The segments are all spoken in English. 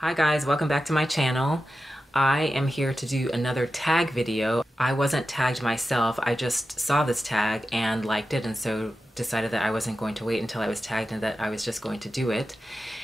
Hi guys, welcome back to my channel. I am here to do another tag video. I wasn't tagged myself, I just saw this tag and liked it and so decided that I wasn't going to wait until I was tagged and that I was just going to do it.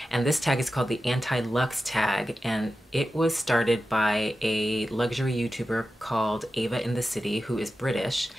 And this tag is called the Anti-Luxe tag and it was started by a luxury YouTuber called Ava in the City who is British.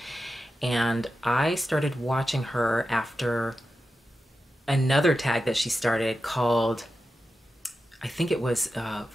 And I started watching her after another tag that she started called I think it was uh,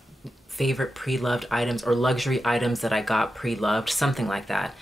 favorite pre-loved items or luxury items that I got pre-loved, something like that.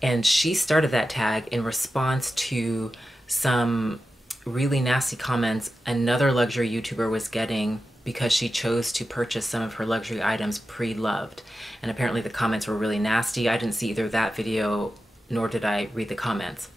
And she started that tag in response to some really nasty comments another luxury YouTuber was getting because she chose to purchase some of her luxury items pre-loved. And apparently the comments were really nasty. I didn't see either that video nor did I read the comments.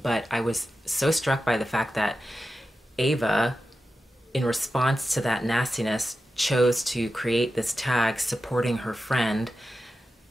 But I was so struck by the fact that Ava in response to that nastiness, chose to create this tag supporting her friend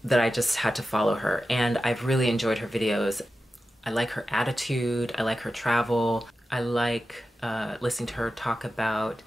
that I just had to follow her. And I've really enjoyed her videos. I like her attitude, I like her travel, I like uh, listening to her talk about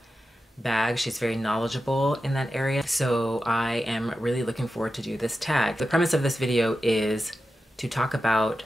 bags. She's very knowledgeable in that area. So I am really looking forward to do this tag. The premise of this video is to talk about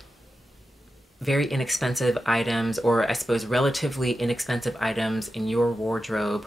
very inexpensive items or I suppose relatively inexpensive items in your wardrobe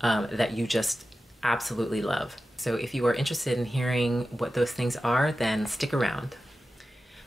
um, that you just absolutely love. So if you are interested in hearing what those things are, then stick around.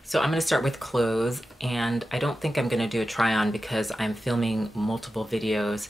So I'm going to start with clothes and I don't think I'm going to do a try on because I'm filming multiple videos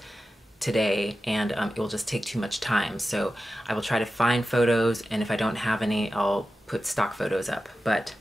today and um, it will just take too much time. So I will try to find photos and if I don't have any, I'll put stock photos up. But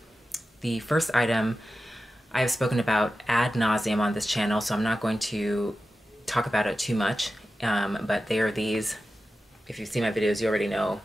the first item I have spoken about ad nauseum on this channel, so I'm not going to talk about it too much. Um, but they are these, if you've seen my videos, you already know,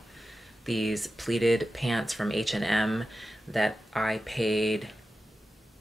these pleated pants from H&M that I paid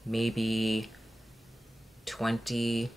maybe 20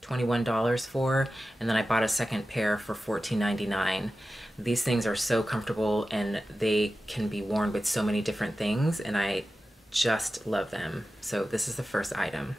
$21 for and then I bought a second pair for $14.99. These things are so comfortable and they can be worn with so many different things and I just love them. So this is the first item.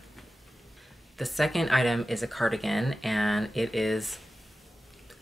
The second item is a cardigan and it is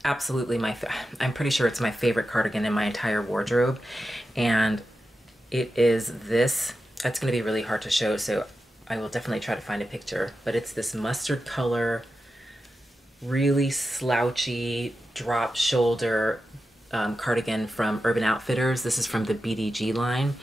absolutely my, I'm pretty sure it's my favorite cardigan in my entire wardrobe. And it is this, that's gonna be really hard to show, so I will definitely try to find a picture, but it's this mustard color, really slouchy drop shoulder um, cardigan from Urban Outfitters. This is from the BDG line.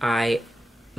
I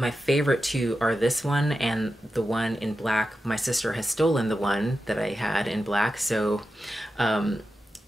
my favorite two are this one and the one in black. My sister has stolen the one that I had in black, so, um,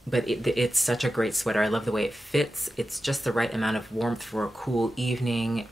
but it, it's such a great sweater. I love the way it fits. It's just the right amount of warmth for a cool evening.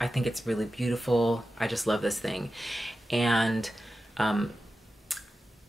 I think it's really beautiful. I just love this thing. And um,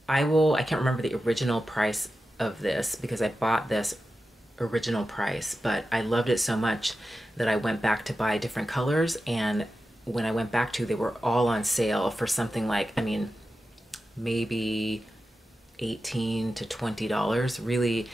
I will, I can't remember the original price of this because I bought this original price, but I loved it so much that I went back to buy different colors and when I went back to, they were all on sale for something like, I mean, maybe 18 to $20, really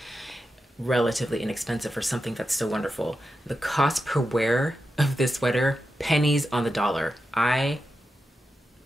relatively inexpensive for something that's so wonderful. The cost per wear of this sweater, pennies on the dollar. I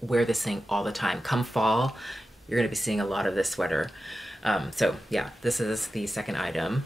wear this thing all the time. Come fall, you're gonna be seeing a lot of this sweater. Um, so yeah, this is the second item.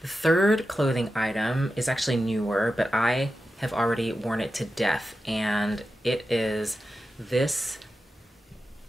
The third clothing item is actually newer, but I have already worn it to death, and it is this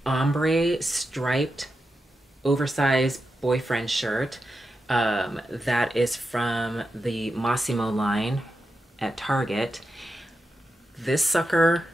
ombre striped oversized boyfriend shirt um, that is from the Mossimo line at Target. This sucker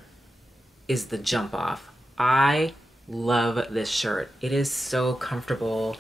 is the jump off. I love this shirt. It is so comfortable.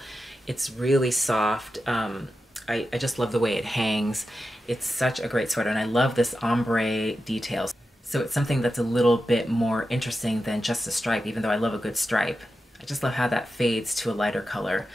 It's really soft. Um, I, I just love the way it hangs. It's such a great sweater and I love this ombre details. So it's something that's a little bit more interesting than just a stripe, even though I love a good stripe. I just love how that fades to a lighter color.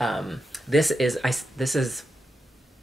Um, this is I, this is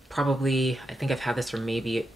probably, I think I've had this for maybe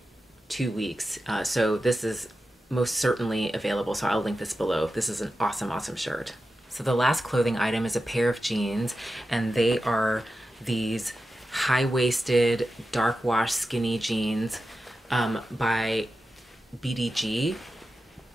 two weeks. Uh, so this is most certainly available, so I'll link this below. This is an awesome, awesome shirt. So the last clothing item is a pair of jeans, and they are these high-waisted, dark wash skinny jeans um, by BDG,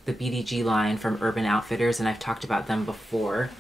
the BDG line from Urban Outfitters, and I've talked about them before.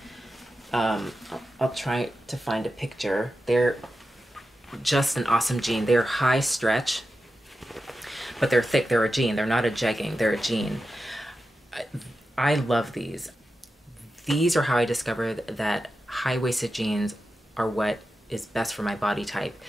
Um, I'll, try to find a picture. They're just an awesome jean. They're high stretch, but they're thick. They're a jean. They're not a jegging. They're a jean. I, I love these. These are how I discovered that high-waisted jeans are what is best for my body type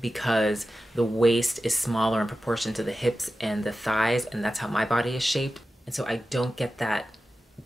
because the waist is smaller in proportion to the hips and the thighs and that's how my body is shaped. And so I don't get that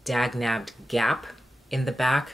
dag-nabbed gap in the back.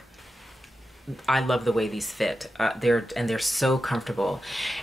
I love the way these fit. Uh, they're and they're so comfortable,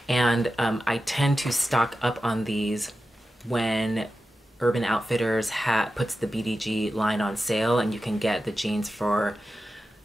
and um, I tend to stock up on these when Urban Outfitters puts the BDG line on sale, and you can get the jeans for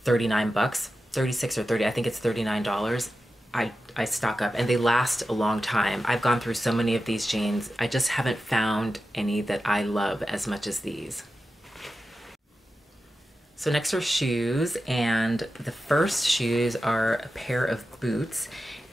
thirty nine bucks, thirty six or thirty. I think it's thirty nine dollars. I I stock up, and they last a long time. I've gone through so many of these jeans. I just haven't found any that I love as much as these. So next are shoes, and the first shoes are a pair of boots,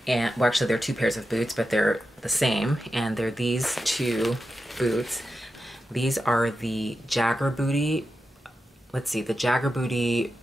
and well actually they're two pairs of boots, but they're the same, and they're these two boots. These are the Jagger Booty, let's see, the Jagger Booty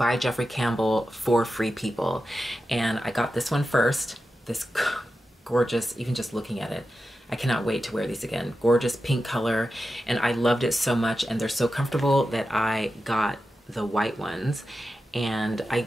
by Jeffrey Campbell for free people. And I got this one first, this gorgeous, even just looking at it, I cannot wait to wear these again. Gorgeous pink color, and I loved it so much, and they're so comfortable that I got the white ones and I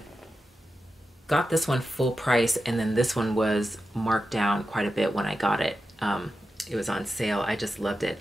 got this one full price and then this one was marked down quite a bit when I got it. Um, it was on sale. I just loved it.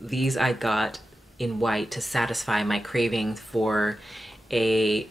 These I got in white to satisfy my craving for a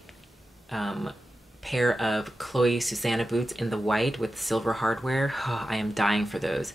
um, pair of Chloe Susanna boots in the white with silver hardware. Oh, I am dying for those.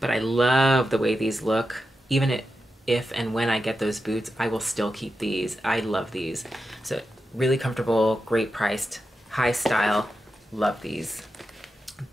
But I love the way these look. Even if and when I get those boots, I will still keep these. I love these. So really comfortable, great priced, high style, love these.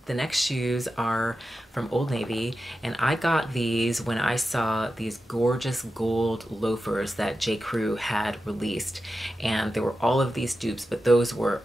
The next shoes are from Old Navy and I got these when I saw these gorgeous gold loafers that J. Crew had released and there were all of these dupes but those were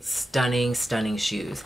stunning stunning shoes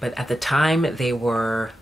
but at the time they were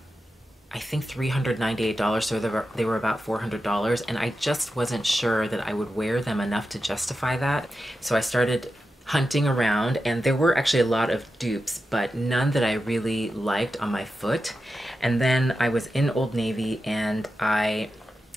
I think $398, so they were, they were about $400, and I just wasn't sure that I would wear them enough to justify that. So I started hunting around, and there were actually a lot of dupes, but none that I really liked on my foot. And then I was in Old Navy, and I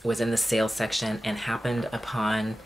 was in the sales section and happened upon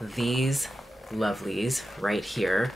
these lovelies right here.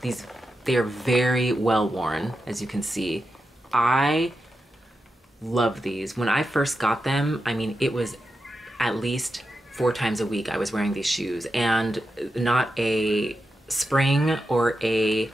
These, they are very well worn, as you can see. I love these. When I first got them, I mean, it was at least four times a week I was wearing these shoes and not a spring or a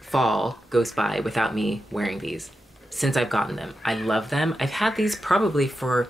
fall goes by without me wearing these since I've gotten them. I love them. I've had these probably for,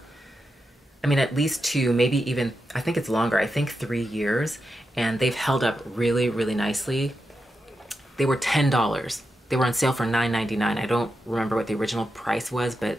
I mean, at least two, maybe even, I think it's longer, I think three years, and they've held up really, really nicely. They were $10 they were on sale for $9.99. I don't remember what the original price was, but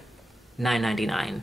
$9.99.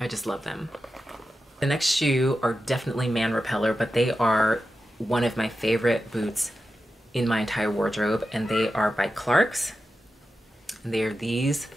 I just love them. The next shoe are definitely man repeller, but they are one of my favorite boots in my entire wardrobe, and they are by Clarks. And they are these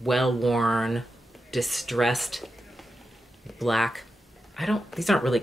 well-worn, distressed black. I don't, these aren't really,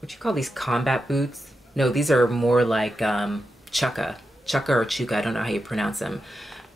what you call these combat boots? No, these are more like um, chukka. Chukka or chuka, I don't know how you pronounce them.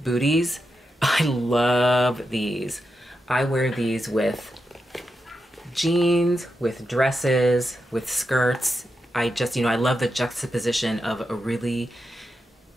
Booties. I love these. I wear these with jeans, with dresses, with skirts. I just, you know, I love the juxtaposition of a really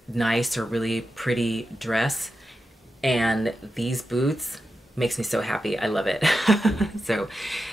nice or really pretty dress and these boots makes me so happy. I love it. so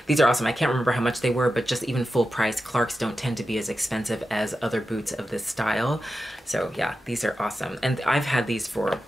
these are awesome. I can't remember how much they were, but just even full price, Clarks don't tend to be as expensive as other boots of this style. So yeah, these are awesome. And I've had these for,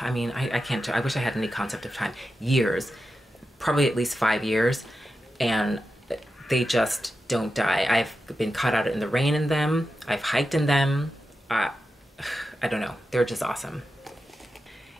I mean, I, I can't, I wish I had any concept of time, years, probably at least five years. And they just don't die. I've been caught out in the rain in them. I've hiked in them. I, I don't know. They're just awesome.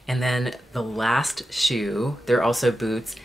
And then the last shoe, they're also boots,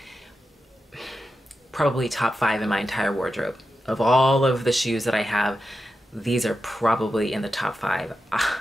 probably top five in my entire wardrobe. Of all of the shoes that I have, these are probably in the top five.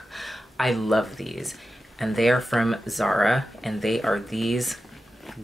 I love these. And they are from Zara, and they are these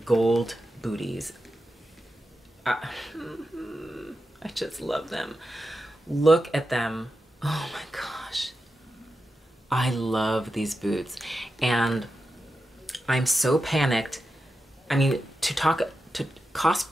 gold booties. I, I just love them. Look at them. Oh my gosh. I love these boots. And I'm so panicked. I mean, to talk, to cost,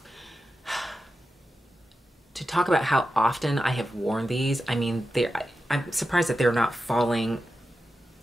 to talk about how often I have worn these, I mean, they're, I'm surprised that they're not falling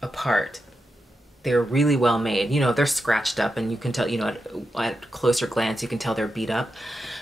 apart. They're really well made. You know, they're scratched up and you can tell, you know, at, at closer glance, you can tell they're beat up,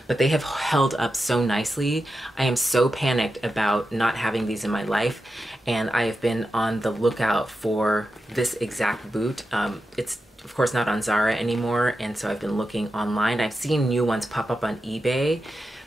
but they have held up so nicely. I am so panicked about not having these in my life. And I have been on the lookout for this exact boot. Um, it's of course not on Zara anymore. And so I've been looking online. I've seen new ones pop up on eBay,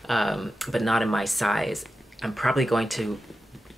um, but not in my size. I'm probably going to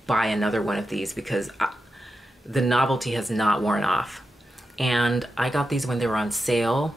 buy another one of these because I, the novelty has not worn off. And I got these when they were on sale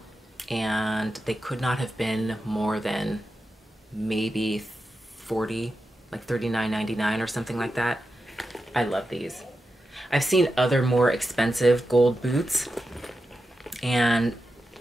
and they could not have been more than maybe 40, like $39.99 or something like that. I love these. I've seen other more expensive gold boots and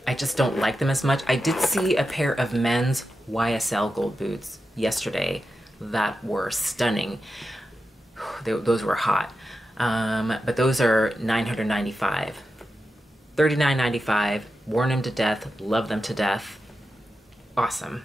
I just don't like them as much. I did see a pair of men's YSL gold boots yesterday that were stunning. They, those were hot. Um, but those are 995 $39.95 worn them to death love them to death. Awesome.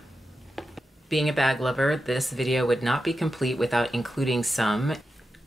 Being a bag lover this video would not be complete without including some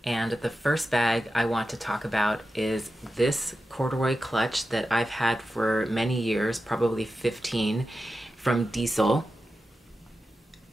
and the first bag I want to talk about is this corduroy clutch that I've had for many years probably 15 from Diesel.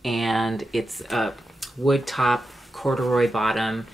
And it's a wood top corduroy bottom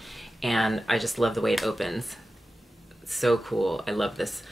and I just love the way it opens. So cool. I love this.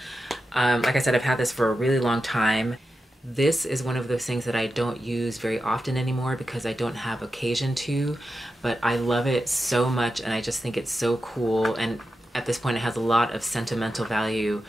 Um, like I said, I've had this for a really long time. This is one of those things that I don't use very often anymore because I don't have occasion to, but I love it so much and I just think it's so cool. And at this point, it has a lot of sentimental value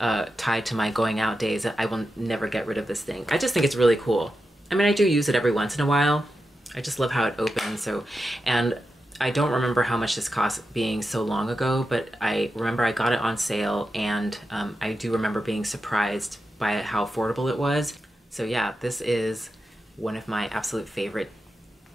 uh, tied to my going out days. I will never get rid of this thing. I just think it's really cool. I mean, I do use it every once in a while. I just love how it opens. So, and I don't remember how much this cost being so long ago, but I remember I got it on sale and um, I do remember being surprised by how affordable it was. So yeah, this is one of my absolute favorite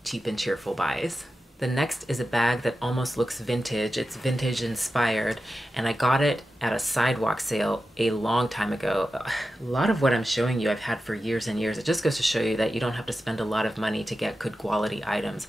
cheap and cheerful buys. The next is a bag that almost looks vintage. It's vintage inspired and I got it at a sidewalk sale a long time ago. A lot of what I'm showing you I've had for years and years. It just goes to show you that you don't have to spend a lot of money to get good quality items.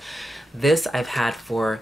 This I've had for,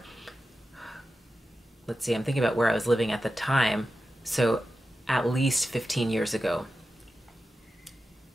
let's see, I'm thinking about where I was living at the time. So at least 15 years ago.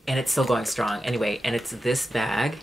And it's still going strong. Anyway, and it's this bag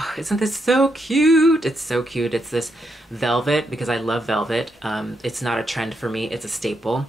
Oh, isn't this so cute? It's so cute. It's this velvet because I love velvet. Um, it's not a trend for me. It's a staple.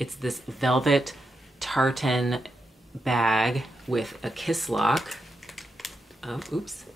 It's this velvet tartan bag with a kiss lock. Um, oops.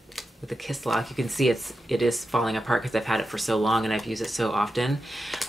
With a kiss lock. You can see it's, it is falling apart because I've had it for so long and I've used it so often.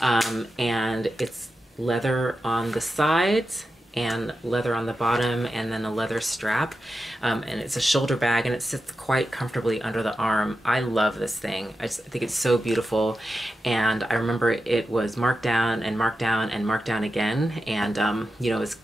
Um, and it's leather on the sides and leather on the bottom and then a leather strap. Um, and it's a shoulder bag and it sits quite comfortably under the arm. I love this thing. I, just, I think it's so beautiful. And I remember it was marked down and marked down and marked down again. And um, you know it was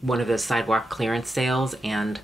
one of those sidewalk clearance sales. And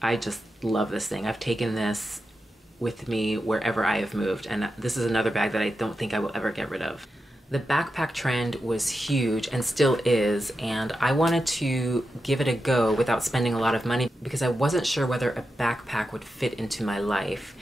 I just love this thing. I've taken this with me wherever I have moved. And this is another bag that I don't think I will ever get rid of the backpack trend was huge and still is and I wanted to give it a go without spending a lot of money because I wasn't sure whether a backpack would fit into my life.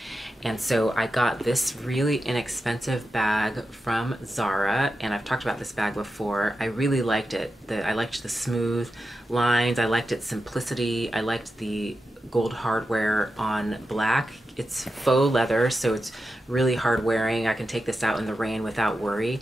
And so I got this really inexpensive bag from Zara and I've talked about this bag before. I really liked it. The, I liked the smooth lines. I liked its simplicity. I liked the gold hardware on black. It's faux leather, so it's really hard wearing. I can take this out in the rain without worry.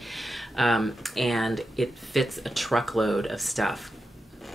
Um, and it fits a truckload of stuff.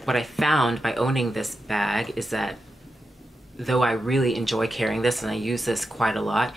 What I found by owning this bag is that though I really enjoy carrying this and I use this quite a lot,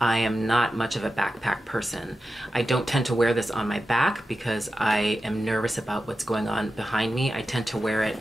I am not much of a backpack person. I don't tend to wear this on my back because I am nervous about what's going on behind me. I tend to wear it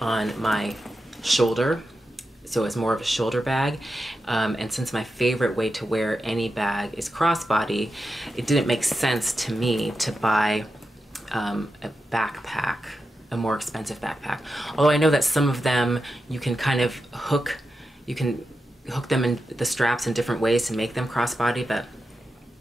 on my shoulder so it's more of a shoulder bag. Um, and since my favorite way to wear any bag is crossbody, it didn't make sense to me to buy um, a backpack, a more expensive backpack. Although I know that some of them you can kind of hook, you can hook them in the straps in different ways to make them crossbody, but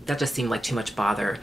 that just seemed like too much bother.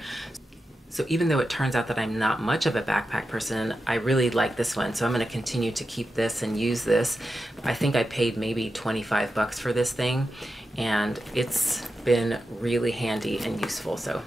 So even though it turns out that I'm not much of a backpack person, I really like this one. So I'm gonna continue to keep this and use this. I think I paid maybe 25 bucks for this thing and it's been really handy and useful. So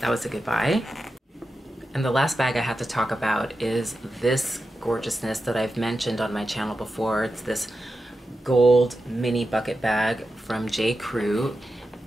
that was a good buy. And the last bag I have to talk about is this gorgeousness that I've mentioned on my channel before. It's this gold mini bucket bag from J. Crew.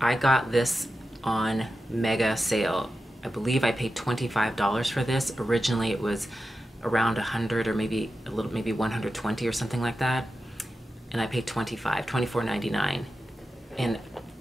I got this on mega sale. I believe I paid $25 for this. Originally it was around 100 or maybe a little maybe 120 or something like that. And I paid 25, 24.99. And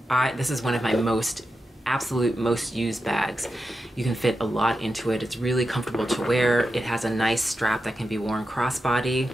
I this is one of my most absolute most used bags. You can fit a lot into it. It's really comfortable to wear. It has a nice strap that can be worn crossbody.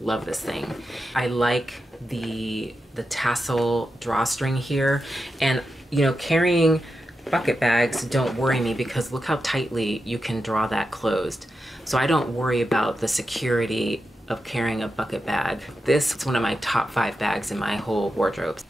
Love this thing. I like the the tassel drawstring here and you know carrying bucket bags don't worry me because look how tightly you can draw that closed. So I don't worry about the security of carrying a bucket bag. This is one of my top five bags in my whole wardrobe.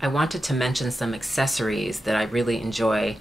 I wanted to mention some accessories that I really enjoy.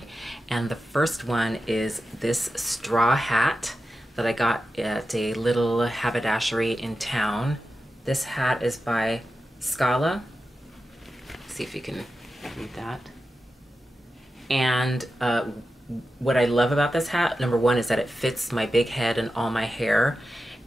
And the first one is this straw hat that I got at a little haberdashery in town. This hat is by Scala. see if you can read that. And uh, what I love about this hat, number one, is that it fits my big head and all my hair.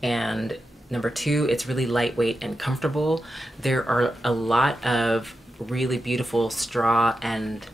And number two, it's really lightweight and comfortable. There are a lot of really beautiful straw and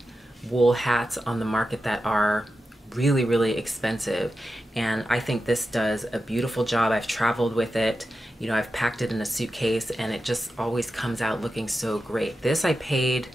wool hats on the market that are really, really expensive. And I think this does a beautiful job. I've traveled with it. You know, I've packed it in a suitcase and it just always comes out looking so great. This I paid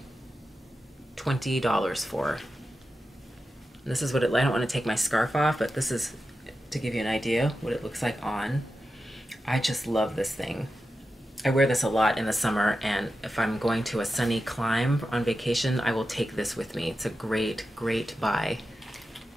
$20 for. And this is what it, I don't want to take my scarf off, but this is to give you an idea what it looks like on. I just love this thing. I wear this a lot in the summer and if I'm going to a sunny clime on vacation, I will take this with me. It's a great, great buy.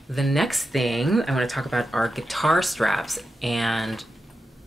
The next thing I want to talk about are guitar straps and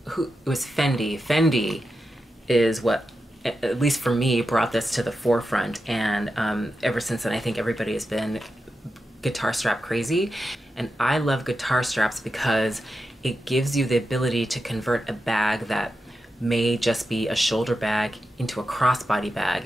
who it was Fendi. Fendi is what at least for me brought this to the forefront and um, ever since then I think everybody has been guitar strap crazy and I love guitar straps because it gives you the ability to convert a bag that may just be a shoulder bag into a crossbody bag.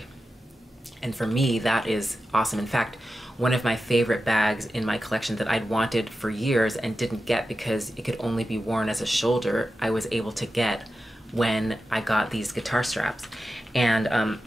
And for me, that is awesome. In fact, one of my favorite bags in my collection that I'd wanted for years and didn't get because it could only be worn as a shoulder, I was able to get when I got these guitar straps. And um,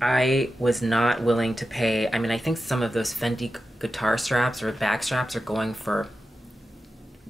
I was not willing to pay, I mean, I think some of those Fendi guitar straps or back straps are going for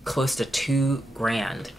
close to two grand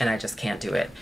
and I just can't do it.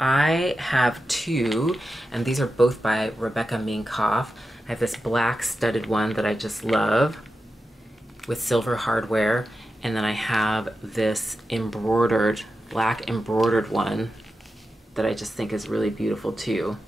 I have two, and these are both by Rebecca Minkoff. I have this black studded one that I just love with silver hardware, and then I have this embroidered, black embroidered one that I just think is really beautiful too.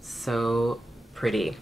So pretty.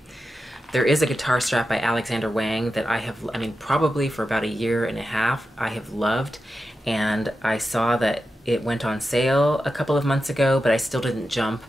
There is a guitar strap by Alexander Wang that I have, I mean, probably for about a year and a half, I have loved. And I saw that it went on sale a couple of months ago, but I still didn't jump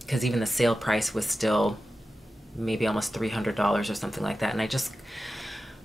because even the sale price was still maybe almost $300 or something like that. And I just,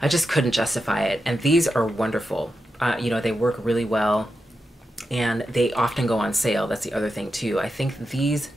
I just couldn't justify it. And these are wonderful. Uh, you know, they work really well and they often go on sale. That's the other thing too. I think these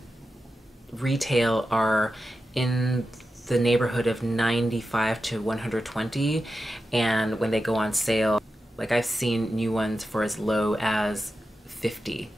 retail are in the neighborhood of 95 to 120 and when they go on sale like I've seen new ones for as low as 50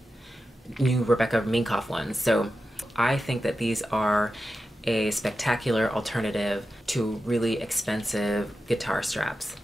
new Rebecca Minkoff ones so I think that these are a spectacular alternative to really expensive guitar straps.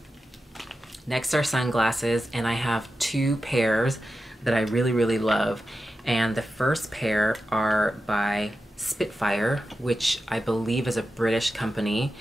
Next are sunglasses and I have two pairs that I really really love and the first pair are by Spitfire, which I believe is a British company.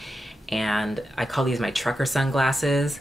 And I call these my trucker sunglasses.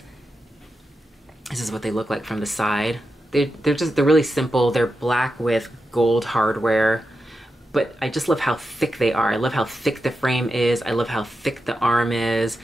This is what they look like from the side. They're, they're just, they're really simple. They're black with gold hardware, but I just love how thick they are. I love how thick the frame is. I love how thick the arm is.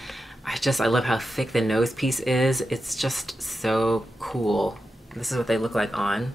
I just, I love how thick the nose piece is. It's just so cool. This is what they look like on.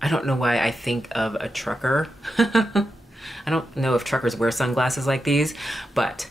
I don't know why I think of a trucker. I don't know if truckers wear sunglasses like these, but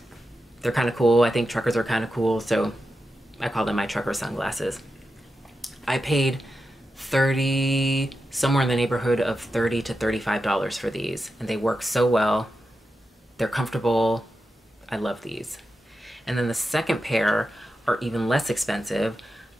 they're kind of cool. I think truckers are kind of cool, so I call them my trucker sunglasses. I paid 30 somewhere in the neighborhood of 30 to 35 dollars for these and they work so well they're comfortable i love these and then the second pair are even less expensive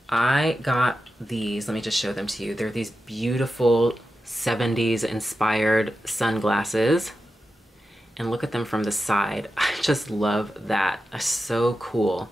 i got these let me just show them to you. They're these beautiful 70s inspired sunglasses. And look at them from the side. I just love that. That's so cool.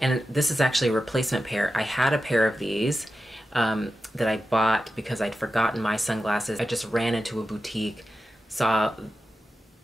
And this is actually a replacement pair. I had a pair of these um, that I bought because I'd forgotten my sunglasses. I just ran into a boutique, saw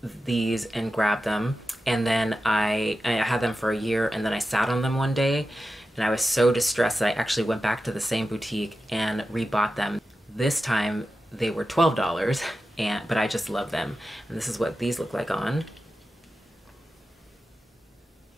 these and grabbed them. And then I, I had them for a year and then I sat on them one day and I was so distressed that I actually went back to the same boutique and rebought them. This time they were $12 and but I just love them. And this is what these look like on.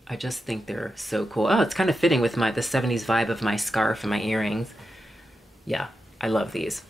I just think they're so cool. Oh, it's kind of fitting with my the 70s vibe of my scarf and my earrings yeah, I love these.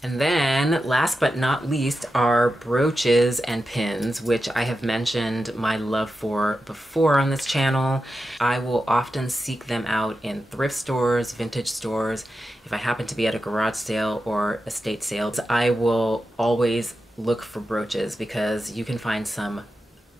And then last but not least are brooches and pins, which I have mentioned my love for before on this channel. I will often seek them out in thrift stores, vintage stores. If I happen to be at a garage sale or estate sales, I will always look for brooches because you can find some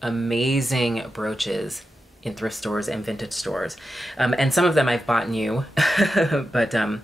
amazing brooches in thrift stores and vintage stores. Um, and some of them I've bought new, but um,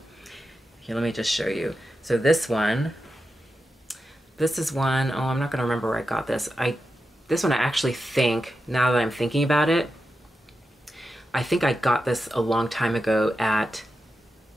here, let me just show you. So this one, this is one, oh, I'm not gonna remember where I got this. I, this one I actually think, now that I'm thinking about it, I think I got this a long time ago at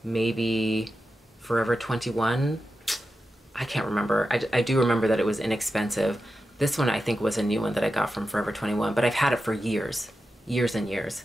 maybe Forever 21. I can't remember. I, I do remember that it was inexpensive. This one I think was a new one that I got from Forever 21, but I've had it for years, years and years.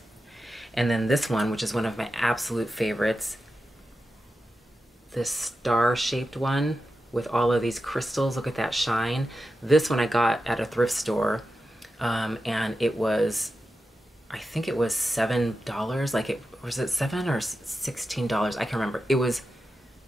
And then this one, which is one of my absolute favorites, this star-shaped one with all of these crystals. Look at that shine. This one I got at a thrift store, um, and it was, I think it was seven dollars. Like it was it seven or sixteen dollars? I can't remember. It was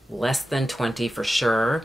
less than twenty for sure.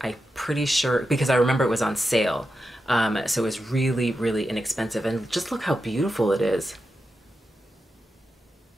I'm pretty sure because I remember it was on sale. Um, so it was really, really inexpensive. And just look how beautiful it is.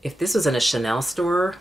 If this was in a Chanel store,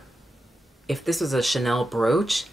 if this was a Chanel brooch,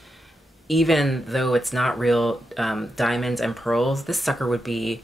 even though it's not real um, diamonds and pearls, this sucker would be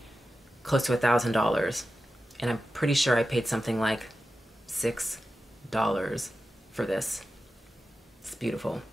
close to a thousand dollars. And I'm pretty sure I paid something like six dollars for this. It's beautiful.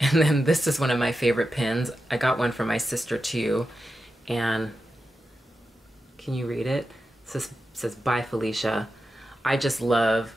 And then this is one of my favorite pins. I got one for my sister too. And can you read it? It says, it says bye Felicia. I just love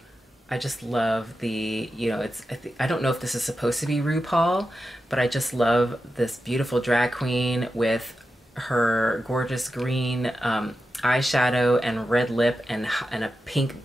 I just love the, you know, it's, I, th- I don't know if this is supposed to be RuPaul, but I just love this beautiful drag queen with her gorgeous green um, eyeshadow and red lip and, and a pink,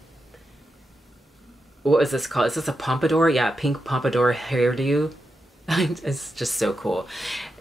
what is this called? Is this a pompadour? Yeah, pink pompadour hairdo. it's just so cool.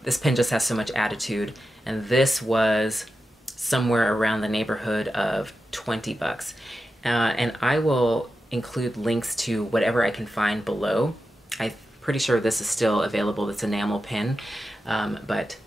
This pin just has so much attitude. And this was somewhere around the neighborhood of 20 bucks. Uh, and I will include links to whatever I can find below. I'm pretty sure this is still available, this enamel pin, um, but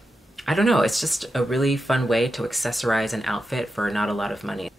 I don't know, it's just a really fun way to accessorize an outfit for not a lot of money.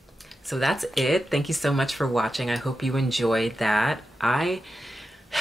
So that's it. Thank you so much for watching. I hope you enjoyed that. I,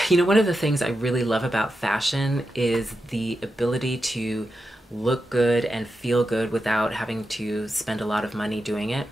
you know, one of the things I really love about fashion is the ability to look good and feel good without having to spend a lot of money doing it.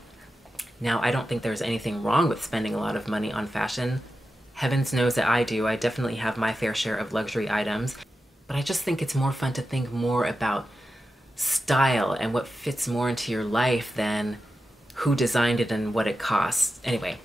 Now, I don't think there's anything wrong with spending a lot of money on fashion. Heavens knows that I do. I definitely have my fair share of luxury items. But I just think it's more fun to think more about style and what fits more into your life than who designed it and what it costs. Anyway,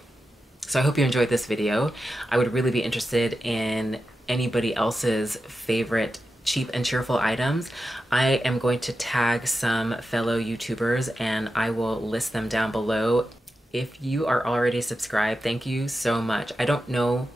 so I hope you enjoyed this video. I would really be interested in anybody else's favorite cheap and cheerful items. I am going to tag some fellow YouTubers and I will list them down below if you are already subscribed, thank you so much. I don't know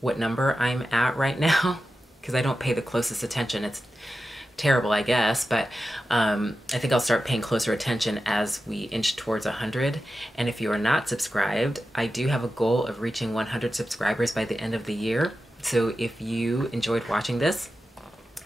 what number I'm at right now because I don't pay the closest attention. It's terrible, I guess, but um, I think I'll start paying closer attention as we inch towards 100. And if you are not subscribed, I do have a goal of reaching 100 subscribers by the end of the year. So if you enjoyed watching this,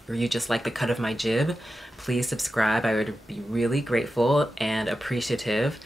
or you just like the cut of my jib, please subscribe. I would be really grateful and appreciative.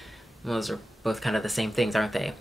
Those are both kind of the same things, aren't they?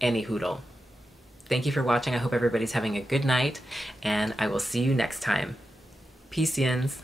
any hoodle. Thank you for watching. I hope everybody's having a good night, and I will see you next time. Peace, yins.